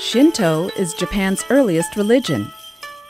Shinto is Japan's earliest religion.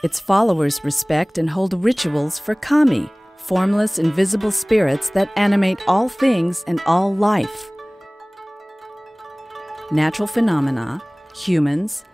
Its followers respect and hold rituals for kami, formless, invisible spirits that animate all things and all life. Natural phenomena, humans,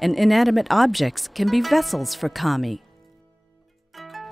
and inanimate objects can be vessels for kami.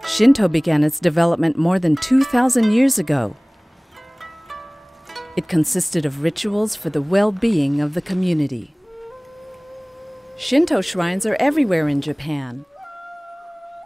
Shinto began its development more than 2,000 years ago. It consisted of rituals for the well being of the community. Shinto shrines are everywhere in Japan.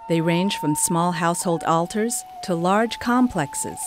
They range from small household altars to large complexes.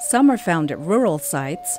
Some are found at rural sites,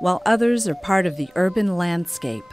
while others are part of the urban landscape.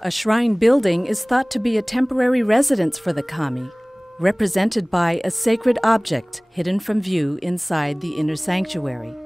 A shrine building is thought to be a temporary residence for the kami, represented by a sacred object hidden from view inside the inner sanctuary.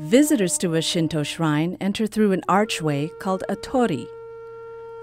Visitors to a Shinto shrine enter through an archway called a torii.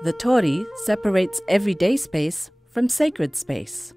The torii separates everyday space from sacred space.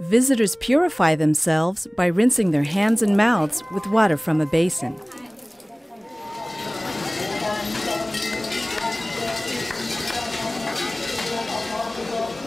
Visitors purify themselves by rinsing their hands and mouths with water from a basin.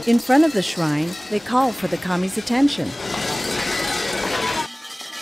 In front of the shrine, they call for the kami's attention.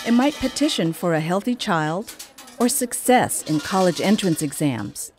It might petition for a healthy child or success in college entrance exams.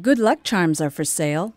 Good luck charms are for sale,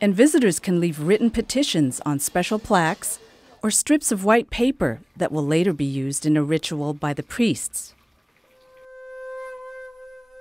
and visitors can leave written petitions on special plaques or strips of white paper that will later be used in a ritual by the priests.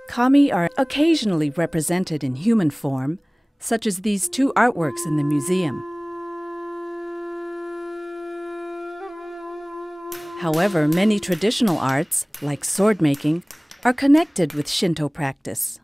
Kami are occasionally represented in human form such as these two artworks in the museum. However, many traditional arts, like sword making, are connected with Shinto practice.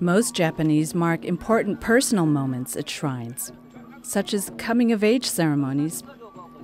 Most Japanese mark important personal moments at shrines, such as coming of age ceremonies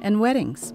and weddings.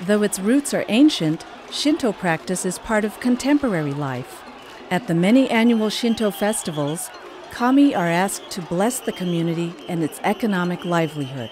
Though its roots are ancient, Shinto practice is part of contemporary life. At the many annual Shinto festivals, kami are asked to bless the community and its economic livelihood.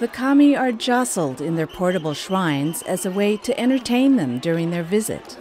The kami are jostled in their portable shrines as a way to entertain them during their visit.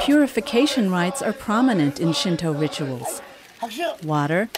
Purification rites are prominent in Shinto rituals. Water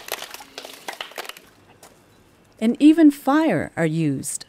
and even fire are used.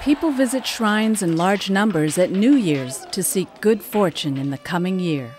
People visit shrines in large numbers at New Year's to seek good fortune in the coming year.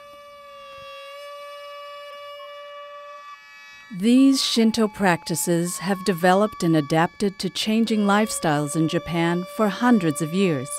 These Shinto practices have developed and adapted to changing lifestyles in Japan for hundreds of years,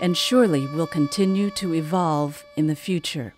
and surely will continue to evolve in the future.